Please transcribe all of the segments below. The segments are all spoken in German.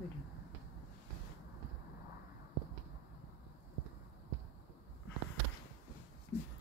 Bitte.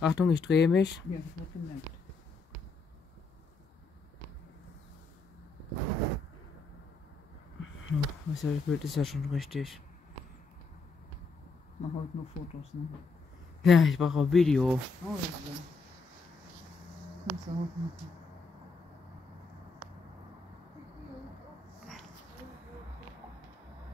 Achtung, ich drehe mich. Ja, ich hab gemerkt. Das ja- das Bild ist ja schon richtig. Mach heute nur Fotos, ne? Ja, ich mache auch Video. Oh, ja. Kannst du auch machen.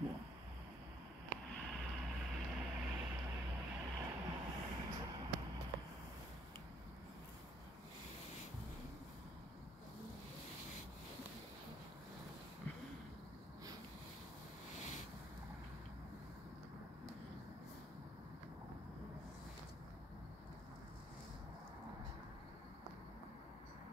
Ja.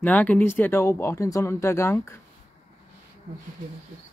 Na, genießt ihr da oben auch den Sonnenuntergang? Das ist.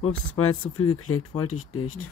Ups, das war jetzt zu viel geklickt, wollte ich nicht.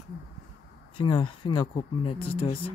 Finger, Fingerkuppen nennt sich das.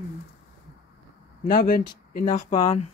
Guten Abend, die Nachbarn.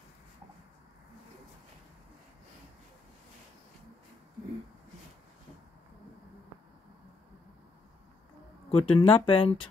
Guten Abend.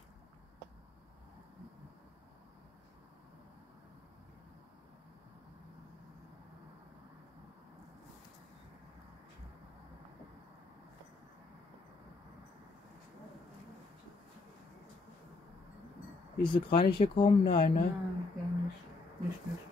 Ist sie gerade nicht gekommen? Nein, ne? Nein, gar nicht. Nicht, nicht.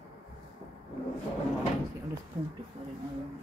Das alles Punkte vor den Augen.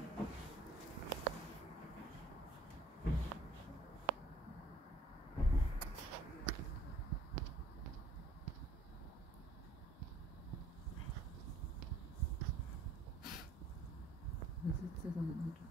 Da sitzt er dann unter.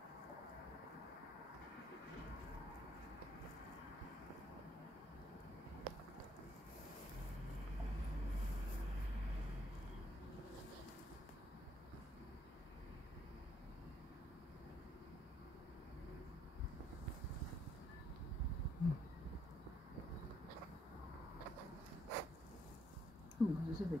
Er weg.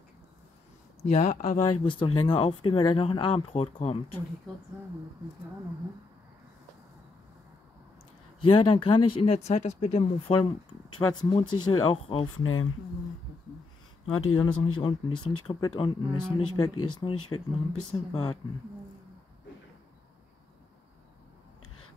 Ja, aber ich muss doch länger aufnehmen, weil da noch ein Abendbrot kommt. Wollte ich gerade sagen, das ja auch noch, ne? Ja, dann kann ich in der Zeit das mit dem vollen schwarzen Mondsichel auch aufnehmen. Ja, die Sonne ist noch nicht unten, die ist noch nicht komplett unten, die ist noch nicht weg, die ist noch nicht weg, noch ein bisschen warten.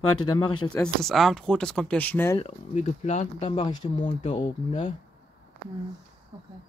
Warte, dann mache ich als erstes das Abendrot, das kommt ja schnell, wie geplant, und dann mache ich den Mond da oben, ne? Okay.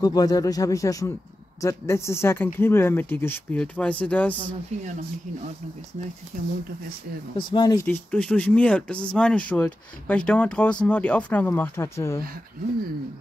Guck mal, dadurch habe ich ja schon seit letztes Jahr kein Knibbel mehr mit dir gespielt, weißt du Weil das? mein Finger noch nicht in Ordnung ist, ne? Ich krieg ja Montag erst Ärger. Das meine ich nicht, durch, durch mir, das ist meine Schuld, weil ich dauernd draußen war, die Aufnahme gemacht hatte. Hm.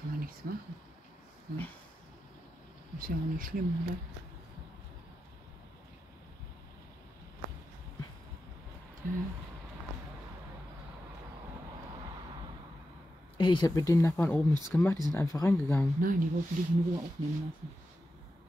Kann man nichts machen. Ja. Ist ja auch nicht schlimm, oder? Ja. Ey, ich habe mit den Nachbarn oben nichts gemacht, die sind einfach reingegangen. Nein, die wollten dich in Ruhe aufnehmen lassen.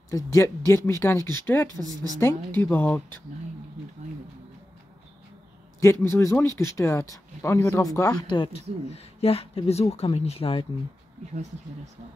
Das, die, die hat mich gar nicht gestört. Was, was denkt die überhaupt? Nein, die sind rein. Die hat mich sowieso nicht gestört. Ich habe auch nicht mehr drauf geachtet. Ja, der Besuch kann mich nicht leiten. Ich weiß nicht, wer das war.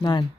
Nein,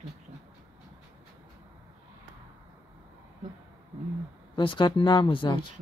du hast gerade einen Namen gesagt.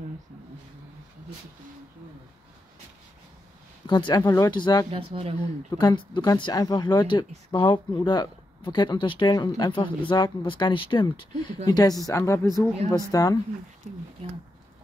Du kannst einfach Leute sagen, Das war der Hund. du kannst, du kannst dich einfach Leute behaupten oder verkehrt unterstellen und einfach sagen, was gar nicht stimmt. Hinterher ist es anderer Besuch und Ja, was dann? okay, Stimmt, ja.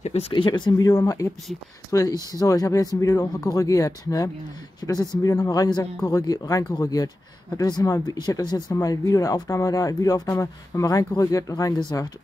habe jetzt, ich hab jetzt ein Video nochmal, ich habe so, ich, so, ich habe jetzt ein Video nochmal korrigiert, ne? Ja. Ich habe das jetzt im Video nochmal reingesagt, Ja. korrigier, reinkorrigiert. Hab das jetzt noch mal, ich habe das jetzt nochmal in Video, eine Aufnahme da, Videoaufnahme nochmal reinkorrigiert und reingesagt.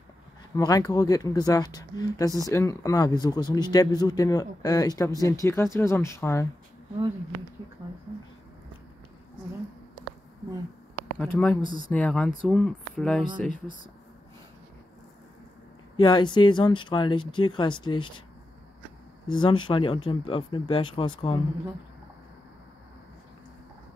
Nochmal reinkorrigiert und gesagt, Mhm. dass es irgendein anderer Besuch ist und nicht der Besuch, der mir, äh, ich glaube, es ist ein Tierkreis oder Sonnenstrahlen. Oh, sind hier Tierkreise. Oder? Nein. Warte mal, ich muss es näher ranzoomen. Vielleicht Ja. sehe ich was. Ja, ich sehe Sonnenstrahlenlicht, ein Tierkreislicht. Diese Sonnenstrahlen, die unten auf dem Berg rauskommen. Gesagt?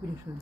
Bitteschön.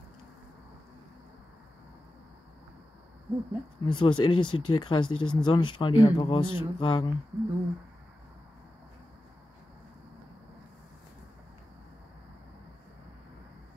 Gut, ne? Das ist sowas ähnliches wie ein Tierkreislicht. Das sind Sonnenstrahlen, die Mhm, einfach ja, rausragen. Du.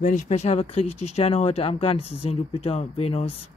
Wenn ich Pech habe, kriege ich die Sterne heute Abend gar nicht zu sehen, Jupiter und Venus.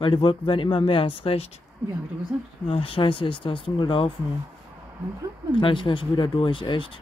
Weil die Wolken werden immer mehr, hast recht. Ja, hat er gesagt. Ja, scheiße ist das, dumm gelaufen. Dann Knall ich gleich schon wieder durch, echt.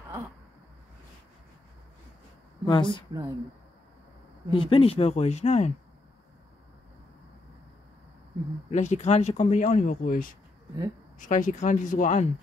Mal Was? Ich bin nicht mehr ruhig, nein. Mhm. Vielleicht die Kraniche kommen, bin ich auch nicht mehr ruhig. Hä? Schrei ich die Kraniche sogar an.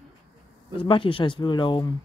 Was macht ihr scheiß Vögel da oben?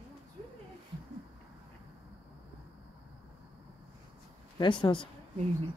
Wer ist das? Weiß ich nicht.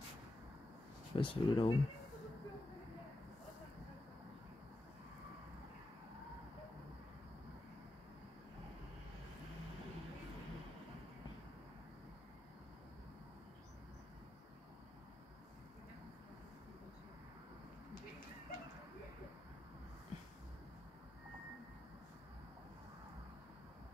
Scheiß Vögel da oben.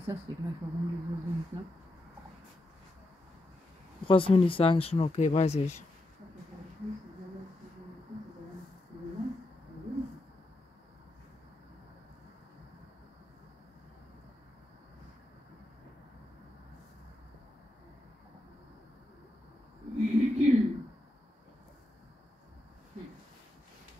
Ich sag's dir gleich, warum die so sind, ne? Du brauchst mir nicht sagen, schon okay, weiß ich.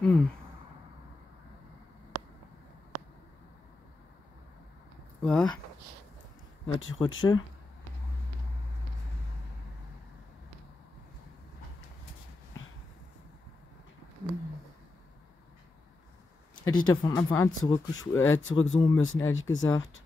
Hm. Ja. Warte, ich rutsche. Hätte ich da von Anfang an zurück, äh, zurückzoomen müssen, ehrlich gesagt.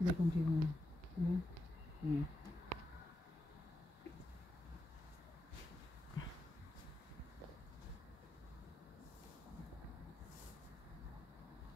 Wer kommt hier rein? Ja? Ja.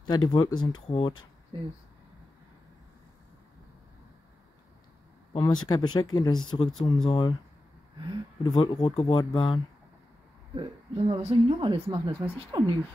Da, die Wolken sind rot. Selbst. Warum muss ich kein Bescheid geben, dass ich zurückzoomen soll? Wo die Wolken rot geworden waren. Äh, sag mal, was soll ich noch alles machen? Das weiß ich doch nicht.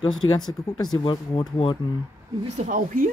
Du hast doch die ganze Zeit geguckt, dass die Wolken rot wurden. Du bist doch auch hier?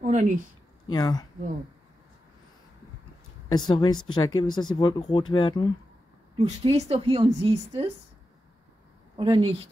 Oder nicht? Ja. So. Es ist doch wenigstens Bescheid geben, dass die Wolken rot werden. Du stehst doch hier und siehst es? Oder nicht?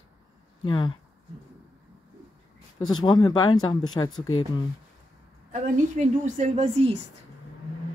Ja. Du hast versprochen, mir bei allen Sachen Bescheid zu geben. Aber nicht, wenn du es selber siehst.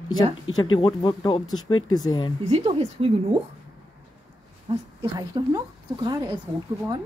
Ich Ja? hab habe hab die roten Wolken da oben zu spät gesehen. Die sind doch jetzt früh genug. Was? Reicht doch noch? So gerade erst rot geworden?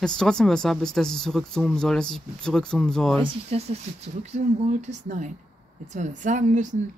Jetzt trotzdem was habe, ist, dass ich zurückzoomen soll, dass ich zurückzoomen soll. Weiß ich das, dass du zurückzoomen wolltest? Nein. Jetzt mal das sagen müssen.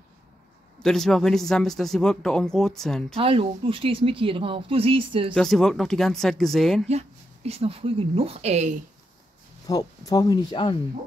Du hättest mir auch wenigstens sagen müssen, dass die Wolken da oben rot sind. Hallo, du stehst mit hier drauf. Du siehst es. Du hast die Wolken doch die ganze Zeit gesehen. ja, ist noch früh genug, ey. Fau, fauch mich nicht an.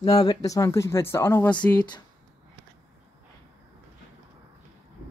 Na, wenn- dass man im Küchenfenster auch noch was sieht.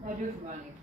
Da dürfen wir nicht.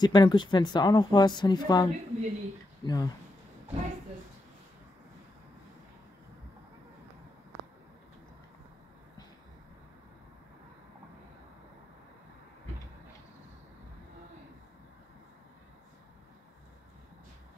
Sieht man im Küchenfenster auch noch was, wenn die fragen? Ja.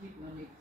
Sieht man nichts.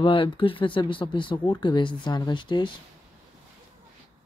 Aber im Küchenfenster müsste noch ein bisschen rot gewesen sein, richtig?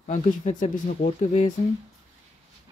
War im Küchenfenster ein bisschen rot gewesen?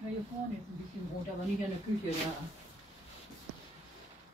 Ja, hier vorne ist ein bisschen rot, aber nicht an der Küche da.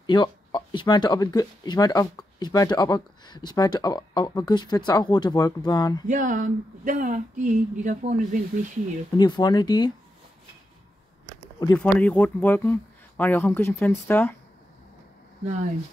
Ja, ich meinte, ob, in, Kü- ich meinte, ob, ich meinte, ob, ich meinte, ob, ob im Küchenfenster auch rote Wolken waren. Ja, da, die, die da vorne sind, nicht viel. Und hier vorne die? Und hier vorne die roten Wolken? Waren die auch am Küchenfenster? Nein.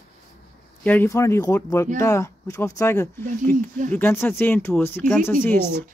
Ja, die vorne die roten Wolken, Ja. da, wo ich drauf zeige. Ja, die, Die, ja. die du die ganze Zeit sehen tust, die, Die die ganze sind Zeit siehst. rot.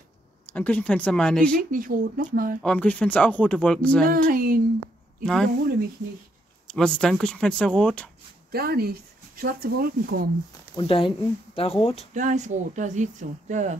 Am Küchenfenster meine Die ich. sind nicht rot, nochmal. Aber am Küchenfenster auch rote Wolken sind. Nein. Ich Nein. wiederhole mich nicht. Was ist dein Küchenfenster rot? Gar nichts. Schwarze Wolken kommen. Und da hinten, da rot? Da ist rot, da siehst du. Da.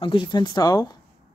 Am Küchenfenster auch?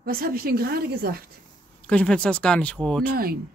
Was habe ich denn gerade gesagt? Küchenfenster ist gar nicht rot. Nein.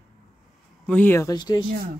Nur hier, richtig? Ja.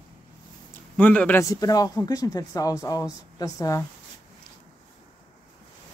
Moment, aber das sieht man aber auch vom Küchenfenster aus aus. Dass da.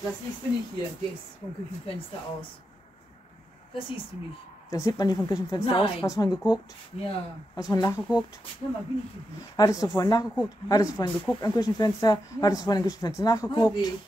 Das siehst du nicht hier, das vom Küchenfenster aus. Das siehst du nicht. Das sieht man nicht vom Küchenfenster aus. Nein. Hast du vorhin geguckt? Ja. Hast du vorhin nachgeguckt? Hör mal, bin ich hier? Hattest du vorhin nachgeguckt? Hattest du vorhin geguckt am Küchenfenster? Hattest du vorhin am Küchenfenster nachgeguckt? ich.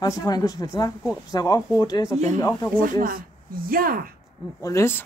Hast du vorhin am Küchenfenster nachgeguckt? Ob es da auch rot ist? Ob der Himmel auch da rot mal. ist? Ja. Und ist?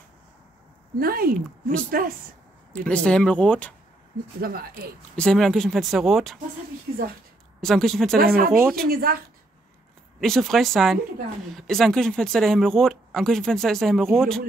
Nein. Nur Ist- das. ist der. Himmel rot? Sag mal, ey. Ist der Himmel am Küchenfenster rot? Was habe ich gesagt? Ist am Küchenfenster der Was Himmel habe ich rot? denn gesagt? Nicht so frech sein. Ist am Küchenfenster der Himmel rot? Am Küchenfenster ist der Himmel rot?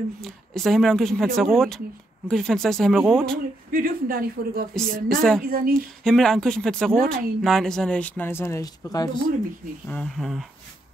Ist der Himmel am Küchenfenster rot? Am Küchenfenster ist der Himmel rot? Wir dürfen da nicht fotografieren. Ist- Nein, ist der- ist er nicht. Himmel am Küchenfenster rot? Nein. ist er nicht. Nein, ist er nicht. Ich wiederhole mich nicht. Aha.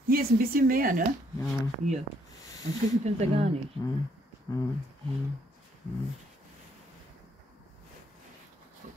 Hier ist ein bisschen mehr, ne? Ja. Hier. Am Küchenfenster gar nicht.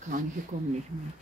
Kraniche kommen nicht mehr.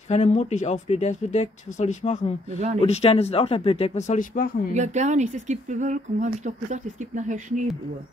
Ich kann den Mond nicht aufstehen, der ist bedeckt. Was soll ich machen? Ja, gar Und die. Sterne sind auch da bedeckt. Was soll ich machen? Ja, gar nichts. Es gibt Bewölkung, habe ich doch gesagt. Es gibt nachher Schneeuhr.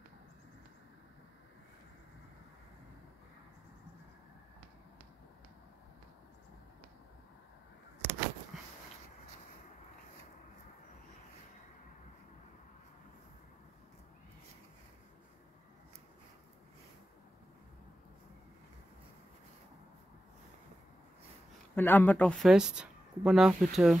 Mein Armband auch fest. Guck mal nach, bitte.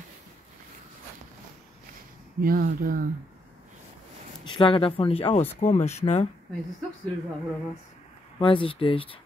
Ja, da. Ich schlage davon nicht aus. Komisch, ne? Es ist doch Silber, oder was? Weiß ich nicht.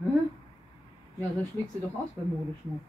Hä? Ja, das schlägst du doch aus beim Modeschmuck.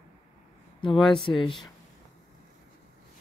Na, weiß ich.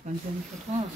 Kannst ja nicht vertragen.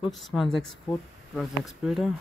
Ups, das waren sechs Fotos oder sechs Bilder.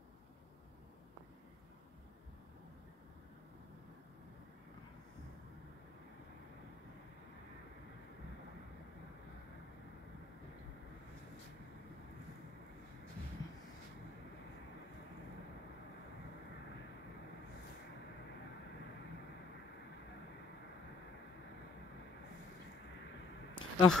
Ach.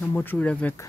Dann muss wieder weg.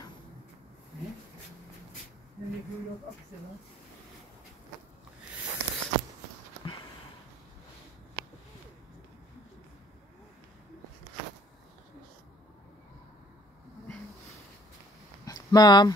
Mom.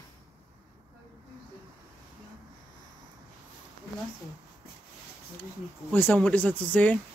Wo ist er, wo ist er zu sehen?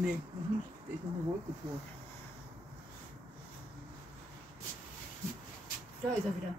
Nee, nicht. Da ist noch eine Wolke vor. Da ist er wieder.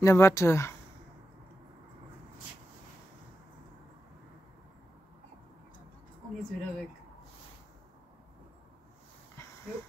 Na, warte. Und jetzt wieder weg. Jo.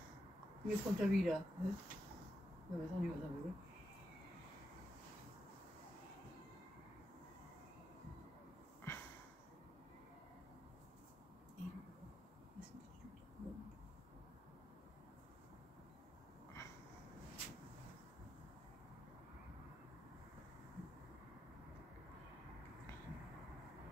Und jetzt kommt er wieder. Ich weiß auch nicht, was er will.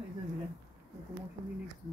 Da ist er wieder. Da kommen auch schon die nächsten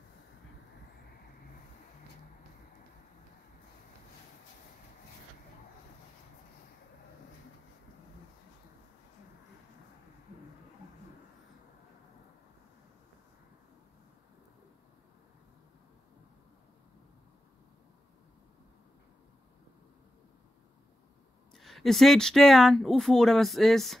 Sehe einen Stern, UFO oder was ist.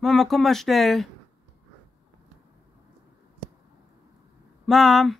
Mama, komm mal schnell. Mom.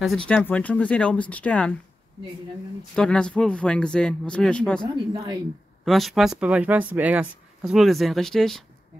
Hast du den Stern vorhin schon gesehen? Da oben ist ein Stern. Nee, den habe ich noch nicht Doch, den hast du wohl vorhin gesehen. Was wohl Nein, Spaß? Gar nicht, nein. Du hast Spaß, aber ich weiß, du ärgerst. Hast wohl gesehen, richtig? Ja.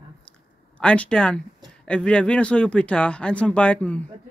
Ein Stern. Entweder Venus oder Jupiter. Eins von beiden. Warte.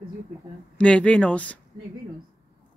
Das ist Jupiter. Nee, Venus. Nee, Venus.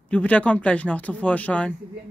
Jupiter kommt gleich noch zum Vorschein. Jupiter.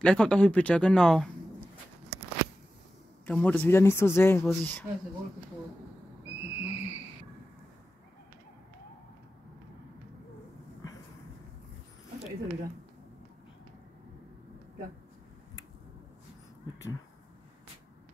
Gleich kommt auch Jupiter, genau. Der Mond ist wieder nicht zu sehen, wo sich. Da ist er wieder. Da.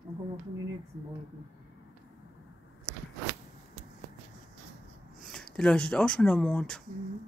Dann kommen auch schon die nächsten Wolken. Der leuchtet auch schon der Mond. Mhm.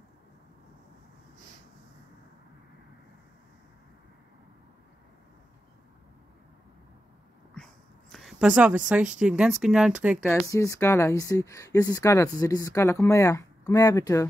Pass auf, jetzt zeige ich dir einen ganz genialen Trick. Da ist diese Skala. Hier ist die, hier ist die Skala zu sehen. Diese Skala, komm mal her. Komm mal her, bitte.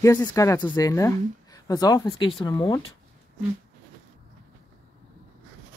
Hier ist die Skala zu sehen, ne? Mhm. Pass auf, jetzt gehe ich zu dem Mond. Mhm.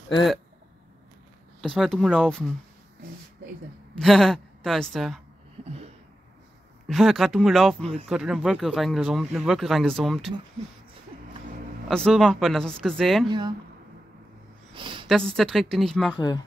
Äh, das war dumm gelaufen. Da ist er. da ist er. Ich war gerade dumm gelaufen, Gott in eine Wolke reingesummt, in eine Wolke reingesummt. Ach so macht man das, hast du gesehen? Ja. Das ist der Trick, den ich mache.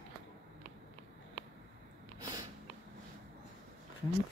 Fünf.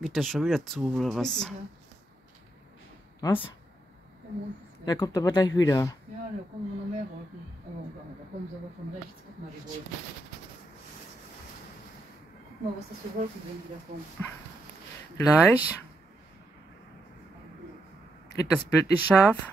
Geht das schon wieder zu, oder was? Was? Der kommt aber gleich wieder. Ja, da kommen noch mehr Wolken. Oh, da kommen sie aber von rechts. Guck mal die Wolken. Guck mal, was das für Wolken sind, die da kommen. Gleich. Geht das Bild nicht scharf?